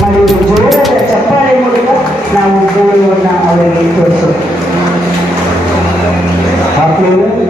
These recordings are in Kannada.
ಮಾಡಿದ್ದು ಜೋರದ ಚಪ್ಪಾಳೆ ಮೂಲಕ ನಾವು ಗೌರವವನ್ನು ಅವರಿಗೆ ತೋರಿಸೋದು.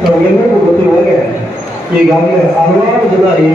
ತಮಗೆಲ್ಲರಿಗೂ ಗೊತ್ತಿರುವ ಹಾಗೆ ಈಗಾಗಲೇ ಹಲವಾರು ಜನ ಈ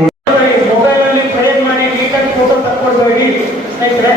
ಮೊಬೈಲ್ ಅಲ್ಲಿ ಪ್ರಯೋಗ ಮಾಡಿ ನೀಟಾಗಿ ಫೋಟೋ ತಕ್ಕೊಂಡು ಹೋಗಿ. ಸ್ನೇಹಿತರೆ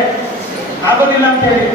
ಆಗೋದಿಲ್ಲ ಅಂತ ಹೇಳಿ.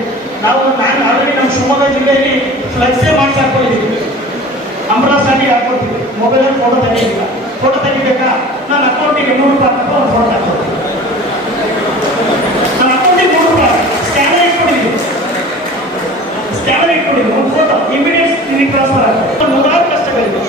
ನಾವು ನಾನು ಆಲ್ರೆಡಿ ನಮ್ಮ ಶಿವಮೊಗ್ಗ ಜಿಲ್ಲೆಯಲ್ಲಿ ಫ್ಲೆಕ್ಸೇ ಮಾಡಿ ಇಮಿಡಿಯೇಟ್ ನಿಮಗೆ ಟ್ರಾನ್ಸ್ಫರ್ ಆಗುತ್ತೆ. ನೂರಾರು ಕಷ್ಟಗಳಿದೆ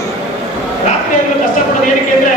ರಾತ್ರಿ ಎಲ್ಲರೂ ಕಷ್ಟಪಡೋದು ಏನಕ್ಕೆ ಅಂದ್ರೆ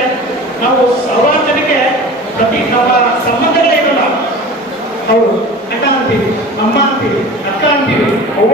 ನಾವು ಜನಕ್ಕೆ ಪ್ರತಿ ನಮ್ಮ ಸಂಬಂಧಗಳೇ ಇರಲ್ಲ. ಅವರು ಅಣ್ಣ ಅಂತೀವಿ, ಅಮ್ಮ ಅಂತೀವಿ, ಅಕ್ಕ ಅಂತೀವಿ, ಅವ್ವ